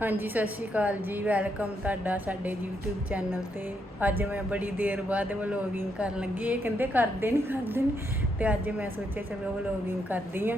ਹਾਂਜੀ, ਸਤਿ ਸ਼੍ਰੀ ਅਕਾਲ ਜੀ। ਵੈਲਕਮ ਤੁਹਾਡਾ ਸਾਡੇ YouTube ਚੈਨਲ ਤੇ। ਅੱਜ ਮੈਂ ਬੜੀ ਦੇਰ ਬਾਅਦ ਵਲੋਗਿੰਗ ਕਰਨ ਲੱਗੀ। ਇਹ ਕਹਿੰਦੇ ਕਰਦੇ ਨਹੀਂ ਕਰਦੇ ਨਹੀਂ ਤੇ ਅੱਜ ਮੈਂ ਸੋਚਿਆ, ਚਲੋ ਵਲੋਗਿੰਗ ਕਰਦੀ ਆ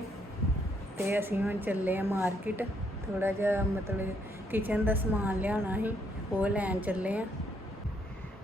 ਤੇ ਅਸੀਂ ਹੁਣ ਚੱਲੇ ਆ ਮਾਰਕੀਟ ਥੋੜਾ ਜਿਹਾ ਮਤਲਬ ਕਿਚਨ ਦਾ ਸਮਾਨ ਲਿਆਉਣਾ ਸੀ, ਉਹ ਲੈਣ ਚੱਲੇ ਆ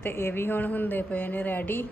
ਤੇ ਇਹ ਵੀ ਹੁਣ ਹੁੰਦੇ ਪਏ ਨੇ ਰੈਡੀ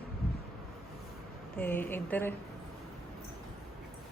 ਤੇ ਇੱਧਰ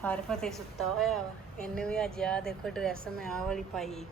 ਹਰ ਫਤੇ ਸੁੱਤਾ ਹੋਇਆ ਵਾ। ਇਹਨੇ ਵੀ ਅੱਜ ਆ ਦੇਖੋ ਡਰੈਸ ਮੈਂ ਆਹ ਵਾਲੀ ਪਾਈ।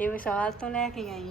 ਇਹ ਵਿਸ਼ਾਲ ਤੋਂ ਲੈ ਕੇ ਆਈ।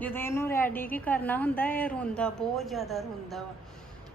ਜਦੋਂ ਇਹਨੂੰ ਰੈਡੀ ਕੀ ਕਰਨਾ ਹੁੰਦਾ, ਇਹ ਰੋਂਦਾ, ਬਹੁਤ ਜ਼ਿਆਦਾ ਰੋਂਦਾ ਵਾ।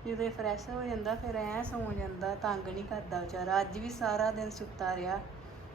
ਜਦੋਂ ਇਹ ਫਰੈਸ਼ ਹੋ ਜਾਂਦਾ, ਫਿਰ ਐ ਸੌ ਜਾਂਦਾ, ਤੰਗ ਨਹੀਂ ਕਰਦਾ ਵਿਚਾਰਾ। ਅੱਜ ਵੀ ਸਾਰਾ ਦਿਨ ਸੁੱਤਾ ਰਿਹਾ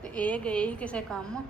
ਤੇ ਇਹ ਗਏ ਸੀ ਕਿਸੇ ਕੰਮ।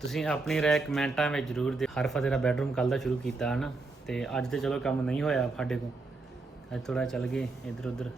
ਤੁਸੀਂ ਆਪਣੀ ਰਾਏ ਕਮੈਂਟਾਂ ਵਿੱਚ ਜ਼ਰੂਰ ਦੇ ਹਰ ਫਤਿਹ ਦਾ ਬੈਡਰੂਮ ਕੱਲ ਦਾ ਸ਼ੁਰੂ ਕੀਤਾ ਹੈ ਤੇ ਅੱਜ ਤੇ ਚਲੋ ਕੰਮ ਨਹੀਂ ਹੋਇਆ ਸਾਡੇ ਕੋਲ। ਅੱਜ ਥੋੜਾ ਚੱਲ ਗਏ ਇੱਧਰ ਉੱਧਰ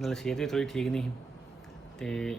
ਨਾਲ ਸਿਹਤ ਵੀ ਥੋੜੀ ਠੀਕ ਨਹੀਂ ਸੀ। ਤੇ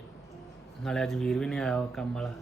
ਨਾਲੇ ਅੱਜ ਵੀਰ ਵੀ ਨਹੀਂ ਆਇਆ ਉਹ ਕੰਮ ਵਾਲਾ।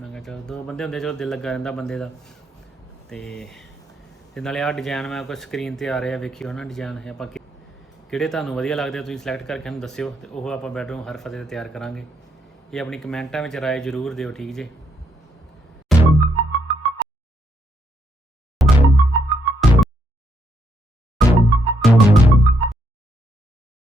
ਮੈਂ ਕਿਹਾ ਚਲੋ, ਦੋ ਬੰਦੇ ਹੁੰਦੇ ਚਲੋ ਦਿਲ ਲੱਗਾ ਰਹਿੰਦਾ ਬੰਦੇ ਦਾ। ਤੇ ਤੇ ਨਾਲੇ ਆਹ ਡਿਜ਼ਾਈਨ ਮੈਂ ਕੋਈ ਸਕਰੀਨ ਤੇ ਆ ਰਿਹਾ, ਵੇਖਿਓ ਨਾ ਡਿਜ਼ਾਈਨ ਹੈ ਆਪਾਂ ਕਿ- ਕਿਹੜੇ ਤੁਹਾਨੂੰ ਵਧੀਆ ਲੱਗਦੇ ਆ ਤੁਸੀਂ ਸਿਲੈਕਟ ਕਰਕੇ ਸਾਨੂੰ ਦੱਸਿਓ ਤੇ ਉਹ ਆਪਾਂ ਬੈਡਰੂਮ ਹਰ ਫਤਿਹ ਤੇ ਤਿਆਰ ਕਰਾਂਗੇ। ਇਹ ਆਪਣੀ ਕਮੈਂਟਾਂ ਵਿੱਚ ਰਾਏ ਜ਼ਰੂਰ ਦਿਓ, ਠੀਕ ਜੇ?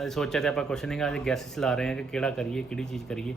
ਅਸੀਂ ਸੋਚਿਆ ਤੇ ਆਪਾਂ ਕੁਛ ਨਹੀਂਗਾ ਅੱਜ ਗੈਸ ਚਲਾ ਰਹੇ ਹਾਂ ਕਿ ਕਿਹੜਾ ਕਰੀਏ ਕਿਹੜੀ ਚੀਜ਼ ਕਰੀਏ।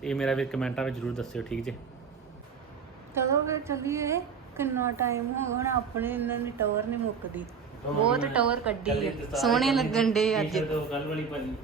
ਤੇ ਇਹ ਮੇਰਾ ਵੀ ਕਮੈਂਟਾਂ ਵਿੱਚ ਜ਼ਰੂਰ ਦੱਸਿਓ ਠੀਕ ਜੇ? ਚਲੋ ਫਿਰ ਚੱਲੀਏ। ਕਿੰਨਾ ਟਾਈਮ ਹੋ ਗਿਆ ਹੁਣ ਆਪਣੇ ਇਹਨਾਂ ਨੇ ਟਾਵਰ ਨਹੀਂ ਮੁੱਕਦੀ। ਬਹੁਤ ਟਾਵਰ ਕੱਢੀ ਹੈ ਸੋਹਣੇ ਲੱਗਣ ਡੇ ਅੱਜ। ਗੱਲ ਵਾਲੀ ਭਾਜੀ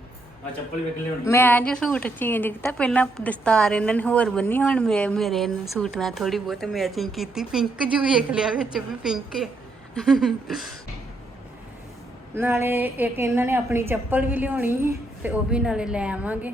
ਆ ਚੱਪਲ ਵੇਖ ਲਿਓ ਮੈਂ ਅੱਜ ਸੂਟ ਚੇਂਜ ਕੀਤਾ ਪਹਿਲਾਂ ਦਸਤਾਰ ਇਹਨਾਂ ਨੇ ਹੋਰ ਬੰਨੀ ਹੁਣ ਮੇ- ਮੇਰੇ ਸੂਟ ਨਾਲ ਥੋੜੀ ਬਹੁਤ ਮੈਚਿੰਗ ਕੀਤੀ। ਪਿੰਕ ਜੂ ਵੇਖ ਲਿਆ ਵਿੱਚ ਵੀ ਪਿੰਕ ਹੈ ਨਾਲੇ ਇੱਕ ਇਹਨਾਂ ਨੇ ਆਪਣੀ ਚੱਪਲ ਵੀ ਲਿਆਉਣੀ ਸੀ ਤੇ ਉਹ ਵੀ ਨਾਲੇ ਲੈ ਆਵਾਂਗੇ।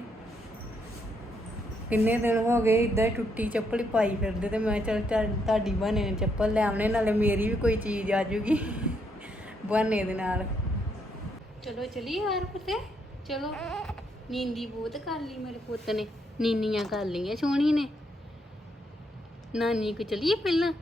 ਕਿੰਨੇ ਦਿਨ ਹੋ ਗਏ ਇਦਾਂ ਹੀ ਟੁੱਟੀ ਚੱਪਲ ਹੀ ਪਾਈ ਫਿਰਦੇ ਤੇ ਮੈਂ ਚਲ ਤੁਹਾਡੀ ਬਹਾਨੇ ਨੇ ਚੱਪਲ ਲੈ ਆਉਣੇ ਨਾਲੇ ਮੇਰੀ ਵੀ ਕੋਈ ਚੀਜ਼ ਆ ਜੂਗੀ ਬਹਾਨੇ ਦੇ ਨਾਲ। ਚਲੋ ਚਲੀ ਯਾਰ ਪੁੱਤੇ ਚਲੋ। ਨੀਂਦੀ ਬਹੁਤ ਕਰ ਲਈ ਮੇਰੇ ਪੁੱਤ ਨੇ ਨੀਨੀਆਂ ਕਰ ਲਈਆਂ ਸੋਹਣੀ ਨੇ। ਨਾਨੀ ਕੋ ਚਲੀਏ ਪਹਿਲਾਂ?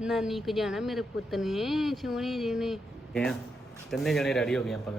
ਨਾਨੀ ਕੋ ਜਾਣਾ ਮੇਰੇ ਪੁੱਤ ਨੇ ਸੋਹਣੇ ਜਿਹੇ ਨੇ। ਤਿੰਨੇ ਜਣੇ ਰੈਡੀ ਹੋ ਗਏ ਆਪਾਂ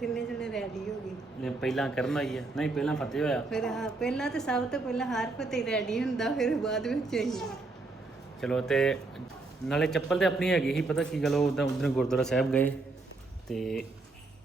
ਤਿੰਨੇ ਜਣੇ ਰੈਡੀ ਹੋ ਗਏ। ਨੇ ਪਹਿਲਾਂ ਕਰਨ ਆਈ ਹੈ ਨਹੀਂ ਪਹਿਲਾਂ ਫਤਿਹ ਹੋਇਆ। ਫਿਰ ਹਾਂ ਪਹਿਲਾਂ ਤੇ ਸਭ ਤੋਂ ਪਹਿਲਾਂ ਹਰ ਫਤੇ ਰੈਡੀ ਹੁੰਦਾ ਫਿਰ ਬਾਅਦ ਵਿੱਚ ਅਸੀਂ ਚਲੋ ਤੇ ਨਾਲੇ ਚੱਪਲ ਤੇ ਆਪਣੀ ਹੈਗੀ ਸੀ ਪਤਾ ਕੀ ਗੱਲ ਉਹ ਉਦਾਂ ਉਧਰ ਗੁਰਦੁਆਰਾ ਸਾਹਿਬ ਗਏ ਤੇ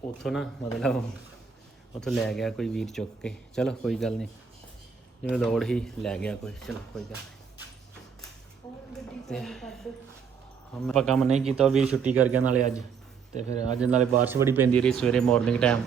ਉੱਥੋਂ ਨਾ ਮਤਲਬ ਉੱਥੋਂ ਲੈ ਗਿਆ ਕੋਈ ਵੀਰ ਚੁੱਕ ਕੇ। ਚਲੋ ਕੋਈ ਗੱਲ ਨਹੀਂ। ਜਿਵੇਂ ਲੋੜ ਹੀ ਲੈ ਗਿਆ ਕੋਈ। ਚਲੋ ਕੋਈ ਗੱਲ ਨਹੀਂ। ਤੇ ਹਮ ਆਪਾਂ ਕੰਮ ਨਹੀਂ ਕੀਤਾ ਉਹ ਵੀਰ ਛੁੱਟੀ ਕਰ ਗਿਆ ਨਾਲੇ ਅੱਜ। ਤੇ ਫਿਰ ਅੱਜ ਨਾਲੇ ਬਾਰਿਸ਼ ਬੜੀ ਪੈਂਦੀ ਰਹੀ ਸਵੇਰੇ ਮਾਰਨਿੰਗ ਟਾਈਮ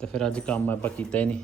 ਤੇ ਫਿਰ ਅੱਜ ਕੰਮ ਆਪਾਂ ਕੀਤਾ ਹੀ ਨਹੀਂ।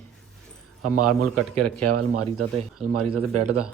ਆ ਮਾਲ ਮੂਲ ਕੱਟ ਕੇ ਰੱਖਿਆ ਵਾ ਅਲਮਾਰੀ ਦਾ ਤੇ ਅਲਮਾਰੀ ਦਾ ਤੇ ਬੈੱਡ ਦਾ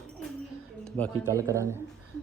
ਤੇ ਬਾਕੀ ਕੱਲ ਕਰਾਂਗੇ।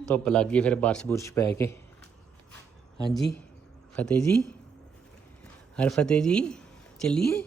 ਧੁੱਪ ਲੱਗ ਗਈ ਫਿਰ ਬਾਰਿਸ਼ ਬੁਰਸ਼ ਪੈ ਕੇ। ਹਾਂਜੀ ਫਤਿਹ ਜੀ। ਹਰ ਫਤਿਹ ਜੀ। ਚੱਲੀਏ?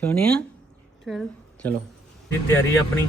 ਸੋਹਣਿਆ ਚਲੋ। ਚਲੋ। ਇਹ ਤਿਆਰੀ ਆਪਣੀ।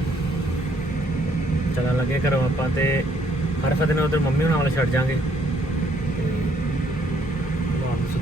ਚੱਲਣ ਲੱਗੇ ਘਰੋਂ ਆਪਾਂ ਤੇ ਹਰ ਫਤਿਹ ਨੂੰ ਉਧਰ ਮੰਮੀ ਹੁਣਾਂ ਵਾਲਾ ਛੱਡ ਜਾਾਂਗੇ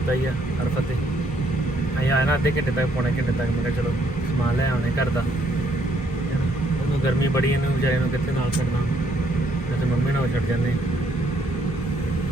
ਸੁੱਤਾ ਹੀ ਆ ਹਰ ਫਤਿਹ ਅਸੀਂ ਆਏ ਨਾ ਅੱਧੇ ਘੰਟੇ ਤੱਕ ਪੌਣੇ ਘੰਟੇ ਤੱਕ। ਮੈਂ ਕਿਹਾ ਚਲੋ ਸਮਾਨ ਲੈ ਆਉਣੇ ਘਰ ਦਾ। ਉਹਨੂੰ ਗਰਮੀ ਬੜੀ ਇਹਨੂੰ ਵਿਚਾਰੇ ਨੂੰ ਕਿੱਥੇ ਨਾਲ ਛੱਡਣਾ? ਤੇ ਮੰਮੀ ਨਾਲ ਛੱਡ ਜਾਂਦੇ।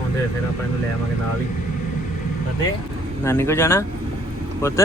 ਆਉਂਦੇ ਫਿਰ ਆਪਾਂ ਇਹਨੂੰ ਲੈ ਆਵਾਂਗੇ ਨਾਲ ਹੀ। ਅਤੇ ਨਾਨੀ ਕੋ ਜਾਣਾ? ਪੁੱਤ?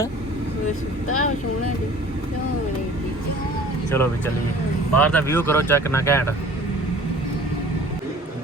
ਸੁੱਤਾ ਸੋਹਣਾ ਜੀ। ਚਲੋ ਵੀ ਚੱਲੀਏ। ਬਾਹਰ ਦਾ ਵਿਊ ਕਰੋ ਚੈੱਕ ਨਾ ਘੈਂਟ।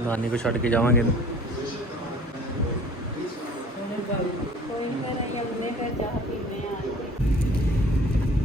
ਨਾਨੀ ਕੋ ਛੱਡ ਕੇ ਜਾਵਾਂਗੇ ਕੋਈ ਫਿਰ ਅਸੀਂ ਆਪਣੇ ਘਰ ਚਾਹ ਪੀਂਦੇ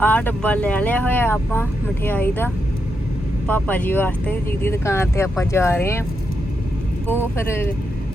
ਆ ਡੱਬਾ ਲੈ ਲਿਆ ਹੋਇਆ ਆਪਾਂ ਮਠਿਆਈ ਦਾ। ਪਾਪਾ ਜੀ ਵਾਸਤੇ ਜਿਹਦੀ ਦੁਕਾਨ ਤੇ ਆਪਾਂ ਜਾ ਰਹੇ ਆ ਉਹ ਫਿਰ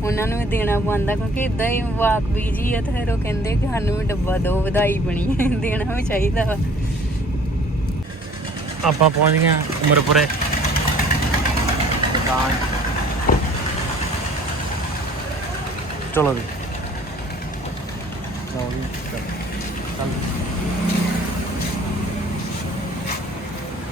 ਉਹਨਾਂ ਨੂੰ ਵੀ ਦੇਣਾ ਪੈਂਦਾ ਕਿਉਂਕਿ ਇਦਾਂ ਹੀ ਵਾਕ ਬੀਜੀ ਆ ਤੇ ਫਿਰ ਉਹ ਕਹਿੰਦੇ ਕਿ ਸਾਨੂੰ ਵੀ ਡੱਬਾ ਦਿਓ ਵਧਾਈ ਬਣੀ ਹੈ ਦੇਣਾ ਵੀ ਚਾਹੀਦਾ ਵਾ। ਆਪਾਂ ਪਹੁੰਚ ਗਏ ਉਮਰਪੁਰੇ ਦੁਕਾਨ ਚਲੋ ਵੀ ਚਲੋ ਵੀ ਚੱਲ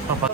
ਪਾਪਾ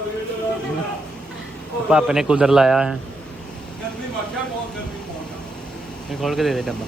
ਪਾਪੇ ਨੇ ਕੂਲਰ ਲਾਇਆ ਹੈ ਇਹ ਖੋਲ ਕੇ ਦੇ ਦੇ ਡੱਬਾ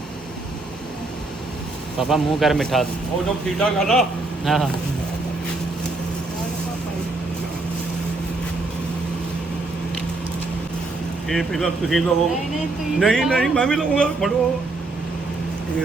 ਪਾਪਾ ਮੂੰਹ ਕਰ ਮਿੱਠਾ ਉਹ ਜੋ ਫੀਡਾ ਖਾਦਾ ਹਾਂ ਇਹ ਪਹਿਲਾਂ ਤੁਸੀਂ ਲਵੋ ਨਹੀਂ ਨਹੀਂ ਤੁਸੀਂ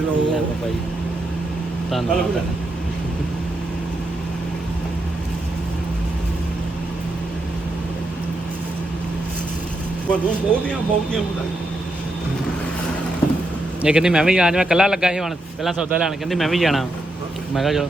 ਨਹੀਂ ਧੰਨਵਾਦ। ਤੁਹਾਡਾ। ਬਦੋਂ ਬਹੁਤੀਆਂ ਬਹੁਤੀਆਂ ਵਧਾਈਆਂ ਇਹ ਕਹਿੰਦੀ ਮੈਂ ਵੀ ਜਾਣਾ। ਮੈਂ ਇਕੱਲਾ ਲੱਗਾ ਸੀ ਹੁਣ ਪਹਿਲਾਂ ਸੌਦਾ ਲੈਣ ਕਹਿੰਦੀ ਮੈਂ ਵੀ ਜਾਣਾ। ਮੈਂ ਕਿਹਾ ਚਲੋ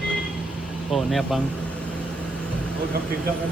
ਹੋਣੇ ਆਪਾਂ ਨੂੰ। ਉਹ ਸਭ ਠੀਕ ਠਾਕ ਹੈ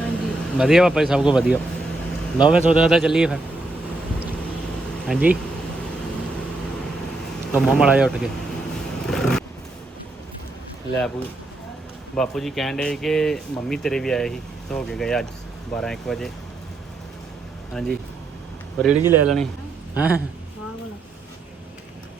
ਹਾਂਜੀ। ਵਧੀਆ ਪਾਪਾ ਜੀ ਸਭ ਕੁਝ ਵਧੀਆ। ਲਓ ਫਿਰ ਸੌਦਾ ਦਾ ਚੱਲੀਏ ਫਿਰ। ਹਾਂਜੀ। ਘੁੰਮੋ ਮੜਾ ਜਾ ਉੱਠ ਕੇ। ਲੈ ਬੂ ਬਾਪੂ ਜੀ ਕਹਿਣ ਦੇ ਕਿ ਮੰਮੀ ਤੇਰੇ ਵੀ ਆਏ ਸੀ ਧੋ ਕੇ ਗਏ ਅੱਜ 12 1 ਵਜੇ। ਹਾਂਜੀ। ਰੇੜੀ ਜੀ ਲੈ ਲੈਣੀ। ਹੈ? ਹਾਂ।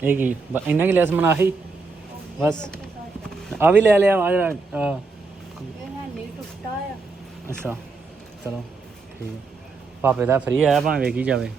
ਇਹ ਕੀ? ਇੰਨਾ ਕੀ ਲਿਆ ਸਮਾਨ ਆਹੀ? ਬਸ। ਆ ਵੀ ਲੈ ਲਿਆ ਆ ਜਿਹੜਾ ਆਹ, ਇਹ ਹੈ ਨਹੀਂ ਟੁੱਟਾ ਆ। ਅੱਛਾ। ਚਲੋ ਠੀਕ। ਹੈ। ਪਾਪੇ ਦਾ ਫ੍ਰੀ ਆਇਆ ਭਾਵੇਂ ਵੇਖੀ ਜਾਵੇ।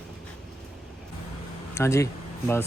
ਹਾਂਜੀ ਬਸ।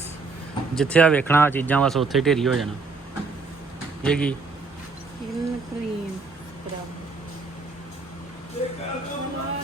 ਜਿੱਥੇ ਆ ਵੇਖਣਾ ਚੀਜ਼ਾਂ ਬਸ ਉੱਥੇ ਹੀ ਢੇਰੀ ਹੋ ਜਾਣਾ। ਇਹ ਕੀ ਸਕਿਨ ਕਰੀਮ ਸਕਰਬ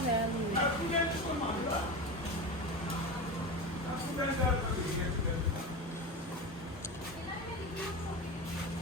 ਲੈ ਲੂੰਗੀ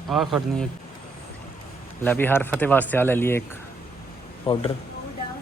ਆਹ ਖੜਨੀ ਹੈ। ਲੈ ਵੀ ਹਰ ਫਤਿਹ ਵਾਸਤੇ ਆ ਲੈ ਲਈਏ ਇੱਕ ਪਾਊਡਰ ਉਹ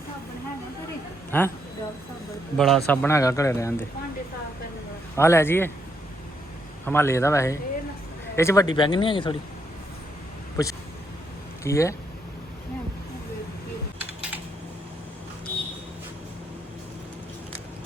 ਸਾਬਣ ਘਰੇ ਹੈ? ਸਾਬਣ ਬੜਾ ਸਾਬਣ ਹੈਗਾ ਘਰੇ ਰਹਿਣ ਦੇ। ਭਾਂਡੇ ਸਾਫ਼ ਕਰਨ ਵਾਲਾ ਆ ਲੈ ਜੀਏ ਹਮਾਲੇ ਦਾ ਵੈਸੇ। ਇਹ ਇਹ ਚ ਵੱਡੀ ਪੈਂਗ ਨਹੀਂ ਹੈਗੀ ਥੋੜੀ ਕੀ ਹੈ?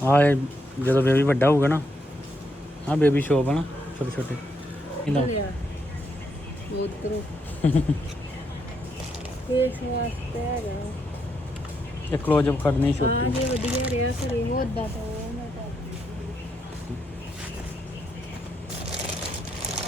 ਆ ਜਦੋਂ ਬੇਬੀ ਵੱਡਾ ਹੋਊਗਾ ਨਾ ਆ ਬੇਬੀ ਸ਼ੋਪ ਹੈ ਨਾ ਛੋਟੇ ਛੋਟੇ। ਇਹਨਾਂ ਉਧਰੋਂ ਫੇਸ ਇਹ ਕਲੋਜ਼ ਅਪ ਕਰਨੀ ਹਾਂ ਛੋਟੀ ਜੇ ਵਧੀਆ ਰਿਹਾ ਘਰੇ ਤਾਂ ਉਹ ਮੈਂ ਕਰ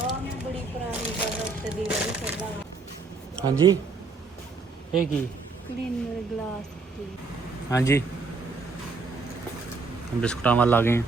ਆ ਮੈਂ ਬੜੀ ਪੁਰਾਣੀ ਬਰਤ ਦੀ ਰਹੀ ਸੱਲਾ ਹਾਂਜੀ। ਇਹ ਕੀ? ਕਲੀਨਰ ਗਲਾਸ ਹਾਂਜੀ। ਬਿਸਕੁਟਾਂ ਵੱਲ ਆ ਗਏ।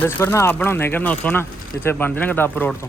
ਬਿਸਕੁਟ ਨਾ ਆਪ ਬਣਾਉਂਦੇ ਕਰਨਾ ਉੱਥੋਂ ਨਾ ਜਿੱਥੇ ਬਣਦੇ ਨੇ ਗਦਾਪੁਰ ਰੋਡ ਤੋਂ।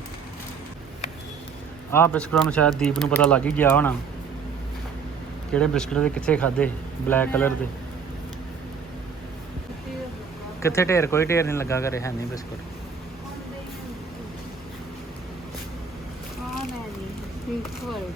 ਆਹ ਬਿਸਕੁਟਾਂ ਨੂੰ ਸ਼ਾਇਦ ਦੀਪ ਨੂੰ ਪਤਾ ਲੱਗ ਹੀ ਗਿਆ ਹੋਣਾ। ਕਿਹੜੇ ਬਿਸਕੁਟ ਦੇ ਕਿੱਥੇ ਖਾਦੇ ਬਲੈਕ ਕਲਰ ਦੇ। ਕਿੱਥੇ ਢੇਰ ਕੋਈ ਢੇਰ ਨਹੀਂ ਲੱਗਾ ਕਰੇ ਹੈ ਨਹੀਂ ਬਿਸਕੁਟ ਆ ਮੈਂ ਨਹੀਂ ਪਿੰਕ ਵਾਲੇ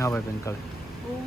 ਆ ਬਾਈ ਪਿੰਕ ਵਾਲੇ ਉਹ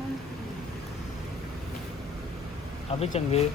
ਆ ਵੀ ਚੰਗੇ।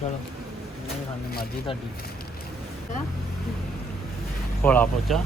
ਚਲੋ ਦੀ ਖਾਣੀ ਮਰਜ਼ੀ ਤੁਹਾਡੀ। ਖੋਲਾ ਪੋਚਾ।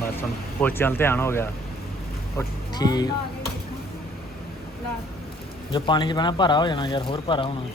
ਬਸ ਹੁਣ ਪੋਚਿਆਂ ਵੱਲ ਧਿਆਨ ਹੋ ਗਿਆ। ਉਹ ਠੀਕ। ਲਾ ਜੋ ਪਾਣੀ 'ਚ ਪੈਣਾ ਭਾਰਾ ਹੋ ਜਾਣਾ ਯਾਰ ਹੋਰ ਭਾਰਾ ਹੋਣਾ।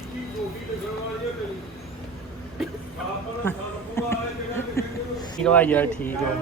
ਠੀਕ ਵਾ ਯਾਰ ਠੀਕ ਵਾ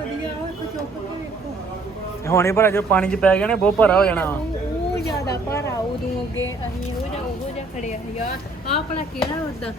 ਹੁਣੇ ਭਰਾ ਜੋ ਪਾਣੀ 'ਚ ਪੈ ਗਿਆ ਨਾ ਬਹੁਤ ਭਾਰਾ ਹੋ ਜਾਣਾ। ਵਾ। ਉਹ ਜ਼ਿਆਦਾ ਭਾਰਾ ਉਦੋਂ ਅੱਗੇ ਅਸੀਂ ਉਹ ਜਿਹਾ ਉਹ ਜਿਹਾ ਖੜਿਆ ਸੀ ਆ ਆਹ ਆਪਣਾ ਕਿਹੜਾ ਉਹਦਾ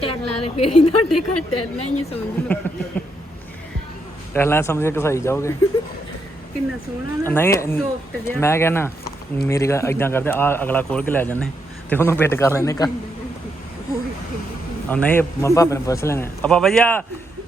ਟੈਲਾਂ ਦੇ ਫੇਰ ਤੁਹਾਡੇ ਘਰ ਟੈਲਾਂ ਹੀ ਆ, ਸਮਝ ਲਓ। ਪਹਿਲਾਂ ਸਮਝ ਕੇ ਘਸਾਈ ਜਾਓਗੇ। ਕਿੰਨਾ ਸੋਹਣਾ ਨਾ ਨਹੀਂ ਸੌਫਟ ਜਿਹਾ। ਮੈਂ ਕਹਿੰਦਾ ਮੇਰੀ ਗੱਲ ਇਦਾਂ ਕਰਦੇ ਆ ਅਗਲਾ ਖੋਲ ਕੇ ਲੈ ਜਾਂਦੇ। ਤੇ ਉਹਨੂੰ ਫਿੱਟ ਕਰ ਲੈਣੇ ਘਰ। ਉਹ ਨਹੀਂ ਮੰਮਾ ਆਪਣੇ ਪੁੱਛ ਲੈਣੇ ਆ ਪਾਪਾ ਜੀ ਆ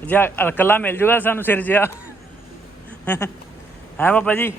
ਜੇ ਇਕੱਲਾ ਮਿਲ ਜੂਗਾ ਸਾਨੂੰ ਸਿਰ ਜਿਆ ਹੈ ਪਾਪਾ ਜੀ?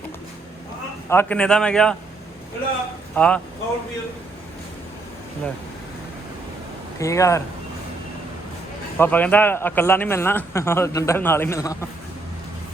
ਆ ਕਿੰਨੇ ਦਾ ਮੈਂ ਗਿਆ ਆ 100 ਰੁਪਏ। ਲੈ। ਠੀਕ ਆ ਫਿਰ। ਪਾਪਾ ਕਹਿੰਦਾ ਇਕੱਲਾ ਨਹੀਂ ਮਿਲਣਾ ਡੰਡਾ ਨਾਲ ਹੀ ਮਿਲਣਾ।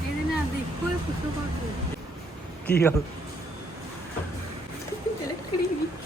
ਇਹਦੇ ਨਾਲ ਦੇਖੋ ਬਾਤ ਕੀ ਗੱਲ?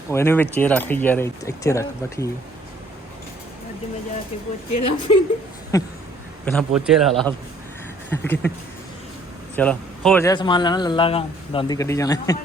ਉਹ ਇਹਨੂੰ ਵਿੱਚ ਹੀ ਰੱਖ ਯਾਰ ਇੱਥੇ ਇੱਥੇ ਰੱਖ ਬਾ ਠੀਕ ਅੱਜ ਮੈਂ ਜਾ ਕੇ ਪੋਚੇ ਲਾ ਪਹਿਲਾਂ ਪੋਚੇ ਲਾ ਲਾ। ਚਲੋ ਹੋਰ ਜਿਹਾ ਸਮਾਨ ਲੈਣਾ ਲੱਲਾਗਾ ਦੰਦੀ ਕੱਢੀ ਜਾਣਾ। ਨਹੀਂ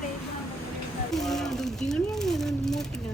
ਆਈਆਂ ਮੋਟੀਆਂ।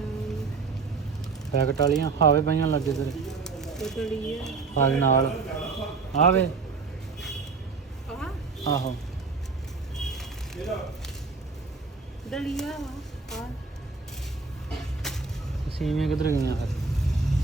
ਪੈਕਟ ਵਾਲੀਆਂ ਹਾਵੇ ਪਈਆਂ ਲੱਗੇ ਤੇਰੇ। ਆ ਹਾਵੇ ਨਾਲ। ਆਵੇ। ਆਹ। ਦਲੀਆ ਆਹ। ਸੀਵੀਆਂ ਕਿੱਧਰ ਗਈਆਂ ਫਿਰ?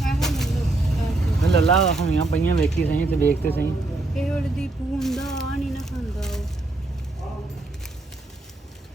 ਆਹ ਮੈਨੂੰ ਲੱਲਾ ਹੋਈਆਂ ਪਈਆਂ ਵੇਖੀ ਸਹੀ ਤੇ ਵੇਖ ਤੇ ਸਹੀ। ਇਹ ਵਾਲੇ ਦੀ ਹੁੰਦਾ ਆ ਨਹੀਂ ਨਾ ਖਾਂਦਾ ਉਹ।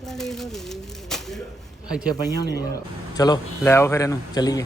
ਲੜੇ ਬੋਲੇ ਇੱਥੇ ਪਈਆਂ ਹੋਣੀਆਂ ਯਾਰ। ਚਲੋ ਲੈ ਆਓ ਫਿਰ ਇਹਨੂੰ ਚੱਲੀਏ।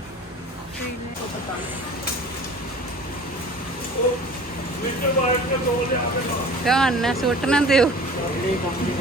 ਧਿਆਨ ਨਾਲ ਸੁੱਟ ਨਾ ਦਿਓ।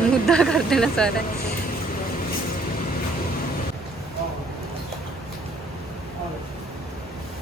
ਮੁੱਦਾ ਕਰ ਦੇਣਾ ਸਾਰਾ।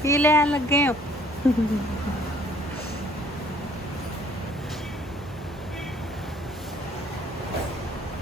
ਕੀ ਲੈਣ ਲੱਗੇ ਹੋ?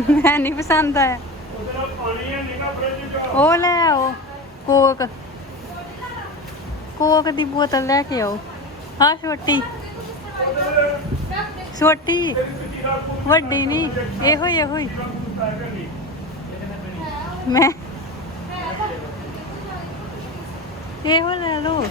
ਮੈਂ ਨਹੀਂ ਪਸੰਦ ਆਇਆ। ਉਹ ਲੈ ਆਓ, ਕੋਕ। ਕੋਕ ਦੀ ਬੋਤਲ ਲੈ ਕੇ ਆਓ। ਆ ਛੋਟੀ। ਛੋਟੀ। ਵੱਡੀ ਨਹੀਂ, ਇਹੋ ਹੀ ਇਹੋ ਹੀ। ਮੈਂ ਇਹੋ ਲੈ ਲਓ।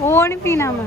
ਉਹ ਨਹੀਂ ਪੀਣਾ ਮੈਂ।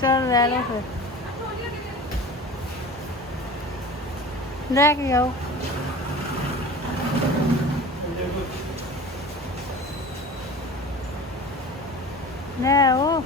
ਚਲ ਲੈ ਲਓ ਫਿਰ। ਲੈ ਕੇ ਆਓ। ਲੈ ਆਓ।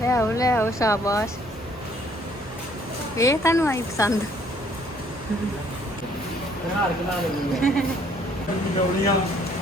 ਲੈ ਆਓ ਲੈ ਆਓ, ਸ਼ਾਬਾਸ਼। ਇਹ ਤੁਹਾਨੂੰ ਆਈ ਪਸੰਦ। ਜੌੜੀਆਂ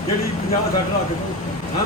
ਜਿਹੜੀ 50 60 ਰੱਖ ਦੋ ਹਾਂ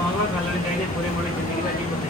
ਆਵਾਂ ਖਾ ਲੈਣੇ ਚਾਹੀਦੇ ਪੂਰੇ ਮੋੜੇ ਜ਼ਿੰਦਗੀ ਦਾ ਕੀ ਪਤਾ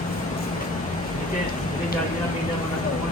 ਇੱਥੇ ਜਿਹੜੇ ਜਾਗੀ ਦਾ ਪੀਂਦਾ ਮਨਾ ਕਰਵਾ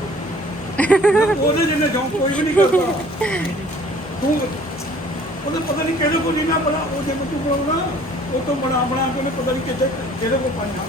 ਉਹਦੇ ਜਿੰਨੇ ਸ਼ੌਂਕ ਕੋਈ ਵੀ ਨਹੀਂ ਕਰਦਾ। ਤੂੰ ਉਹਦੇ ਪਤਾ ਨਹੀਂ ਕਿਹਦੇ ਕੋਲ ਨਹੀਂ ਨਾ ਬਣਾ ਉਹਦੇ ਕੋਲ ਤੂੰ ਬਣਾਉਣਾ ਉਹ ਤੋਂ ਬਣਾ ਬਣਾ ਕੇ ਉਹਨੇ ਪਤਾ ਨਹੀਂ ਕਿੱਥੇ ਕਿਹਦੇ ਕੋਲ ਪਾਈਆਂ।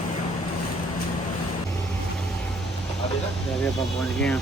ਲੈ ਆਪਾਂ ਪਹੁੰਚ ਗਏ ਹਾਂ।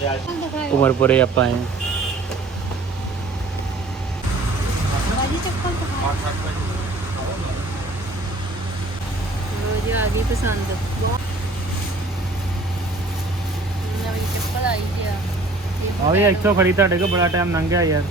ਉਮਰਪੁਰੇ ਆਪਾਂ ਆਏ ਹਾਂ ਲੋ ਜੀ ਆ ਗਈ ਪਸੰਦ ਨਵੀਂ ਚੱਪਲ ਆਈ ਜੀ ਆ ਆ ਵੀ ਇੱਥੋਂ ਖੜੀ ਤੁਹਾਡੇ ਕੋਲ ਬੜਾ ਟਾਈਮ ਲੰਘ ਗਿਆ ਯਾਰ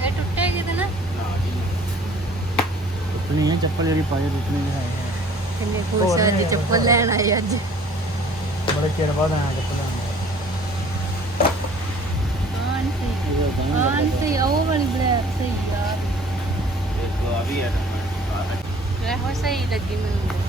ਇਹ ਟੁੱਟੇਗੀ ਤੇ ਨਾ ਟੁੱਟਣੀ ਹੈ ਚੱਪਲ ਜਿਹੜੀ ਪਾਈ ਟੁੱਟਣੀ ਹੈ ਕਿੰਨੇ ਖੁਸ਼ ਅੱਜ ਚੱਪਲ ਲੈਣ ਆਏ ਅੱਜ ਬੜੇ ਚਿਰ ਬਾਅਦ ਆਇਆ ਚੱਪਲ ਲੈਣ ਆਂਟੀ ਆਂਟੀ ਉਹ ਵਾਲੀ ਬਲੈਕ ਸਹੀ ਯਾਰ ਇਹੋ ਸਹੀ ਲੱਗੀ ਮੈਨੂੰ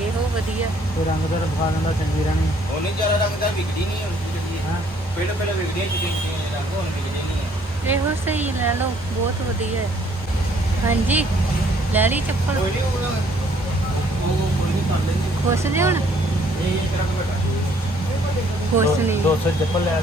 ਇਹੋ ਵਧੀਆ ਕੋਈ ਰੰਗ ਦਾ ਵਿਖਾ ਦਿੰਦਾ ਚੰਗੀ ਰਹਿਣੀ ਉਹਨੇ ਜ਼ਿਆਦਾ ਰੰਗ ਦਾ ਵਿਕਦੀ ਨਹੀਂ ਹੁਣ ਜਿਹੜੀ ਹਾਂ ਪਹਿਲਾਂ ਪਹਿਲਾਂ ਵਿਕਦੀਆਂ ਚੀਜ਼ਾਂ ਰੰਗ ਹੁਣ ਵਿਕਦੇ ਨਹੀਂ ਹੈ ਇਹੋ ਸਹੀ ਲੈ ਲਓ ਬਹੁਤ ਵਧੀਆ ਹੈ ਹਾਂਜੀ ਲੈ ਲਈ ਚੱਪਲ ਕੋਈ ਨਹੀਂ ਉਹ ਉਹ ਕੋਈ ਨਹੀਂ ਕਰ ਲੈਂਦੇ ਖੁਸ਼ ਨੇ ਹੁਣ ਇਹ ਨਹੀਂ। 200 ਚੱਪਲ ਲੈ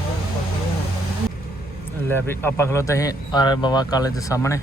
ਲੈ ਵੀ, ਆਪਾਂ ਖਲੋਤੇ ਅਸੀਂ ਆਰ ਬਾਬਾ ਕਾਲਜ ਦੇ ਸਾਹਮਣੇ।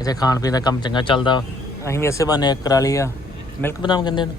ਇੱਥੇ ਖਾਣ ਪੀਣ ਦਾ ਕੰਮ ਚੰਗਾ ਚੱਲਦਾ। ਅਸੀਂ ਵੀ ਇਸੇ ਬਹਾਨੇ ਕਰਾ ਲਈ ਆ। ਮਿਲਕ ਬਦਾਮ ਕਹਿੰਦੇ ਨੇ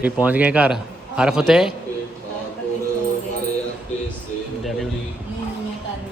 ਇਹ ਪਹੁੰਚ ਗਏ ਘਰ। ਹਰ ਫਤਿਹ।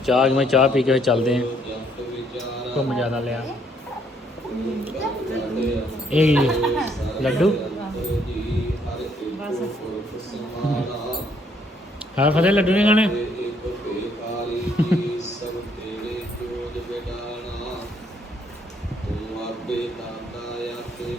ਚਾਹ ਮੈਂ ਚਾਹ ਪੀ ਕੇ ਚੱਲਦੇ ਆਂ। ਘੁੰਮ ਜ਼ਿਆਦਾ ਲਿਆ। ਇਹ ਲੱਡੂ। ਹਰ ਫਤਿਹ ਲੱਡੂ ਨਹੀਂ ਖਾਣੇ?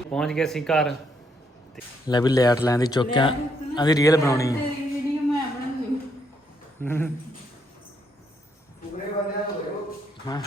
ਪਹੁੰਚ ਗਏ ਸੀ ਘਰ। ਲੈ ਵੀ ਲੈਟ ਲੈਣ ਦੀ ਚੁੱਕਿਆ ਆਦੀ ਰੀਅਲ ਬਣਾਉਣੀ ਹੈ ਹਾਂ।